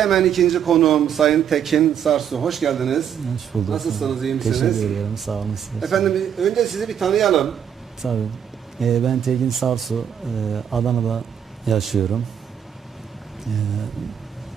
hemen ikinci konuğum Sayın Tekin Sarsu. Hoş geldiniz. Hoş bulduk. Nasılsınız, iyi misiniz? Teşekkür ederim, sağ olun. siz. Efendim önce sizi bir tanıyalım. Tabii. Ee, ben Tekin Sarsu, ee, Adana'da yaşıyorum. Ee,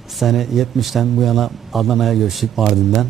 sene 70'ten bu yana Adana'ya göçtük Mardin'den.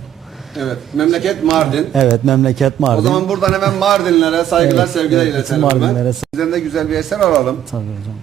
Evet, memleket Mardin. Evet, memleket Mardin. O zaman buradan hemen Mardinlere saygılar, Evet, sevgiler evet, iletelim. Mardinlere Sizden de güzel bir eser alalım. Tabii hocam.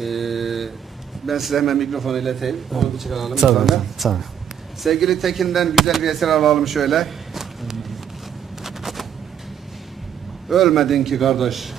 Ee, ben size hemen mikrofonu ileteyim. Onu bir çıkaralım. Tabii hocam, tabii. Sevgili Tekin'den güzel bir eser alalım şöyle. Ölmedin ki kardeş.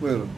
Buyurun.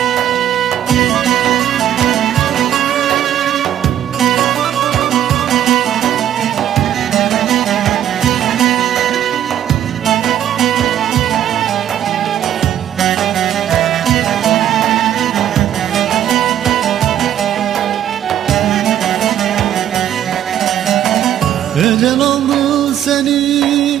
Ecel aldı seni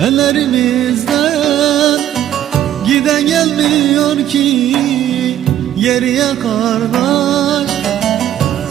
ellerimizden Giden gelmiyor ki geriye kardeş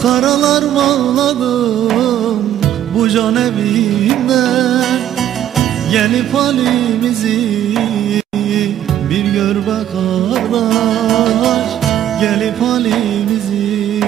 Karalar bağladım bu can evinden Gelip halimizi bir gör be kardeş Gelip halimizi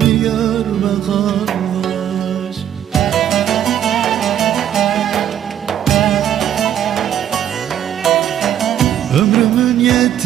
bir gör be kardeş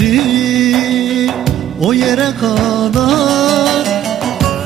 Yetti o yere kadar.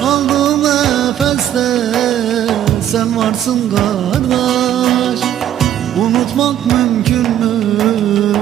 Aldığım nefeste sen varsın kardeş. Unutmak mümkün mü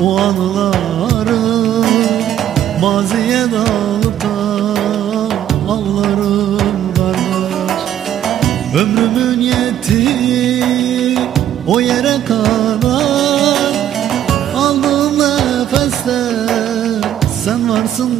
o anıları? Maziye dalıp da ağlarım kardeş. Ömrümün yetti o yere kadar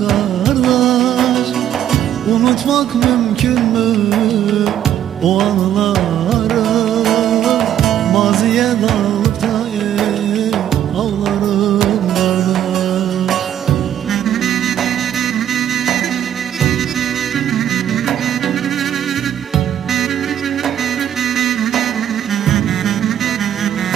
kardeş Unutmak mümkün mü? O anıları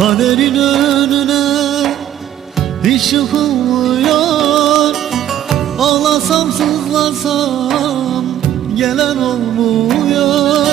Kaderin önüne hiç yıkılmıyor Ağlasam sızlasam gelen olmuyor.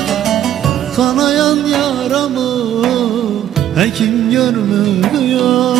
Kanayan yaramı hekim görmüyor.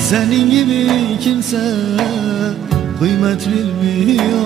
Senin gibi kimse kıymet bilmiyor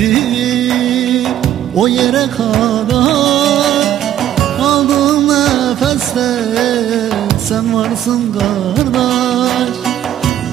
yetti o yere kadar Aldığım nefeste sen varsın kardeş.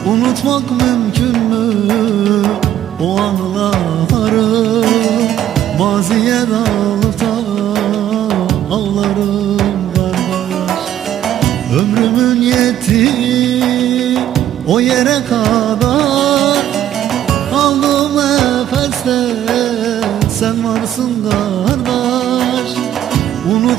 Unutmak mümkün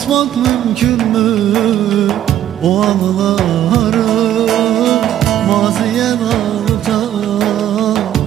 Unutmak mümkün mü o anıları Maziye dalıp da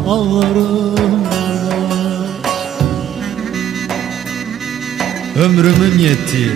ağlarım Ömrümün yettiği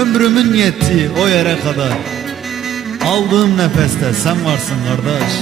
Ömrümün yettiği o yere kadar Aldığım nefeste sen varsın kardeş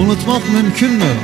Unutmak mümkün mü?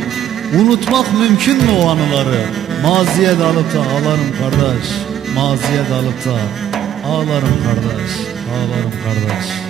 Unutmak mümkün mü o anıları? Maziye dalıp da ağlarım kardeş Maziye dalıp da ağlarım kardeş Ağlarım kardeş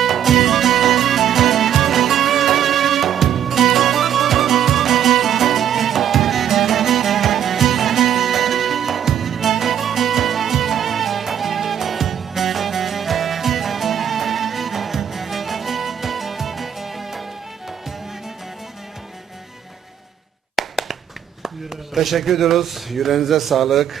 Teşekkür ediyoruz. Yüreğinize sağlık.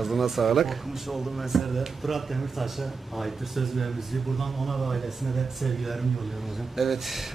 Ağzına sağlık. Okumuş olduğum eserde Fırat Demirtaş'a aittir söz ve müziği. Buradan ona ve ailesine de sevgilerimi yolluyorum hocam. Evet.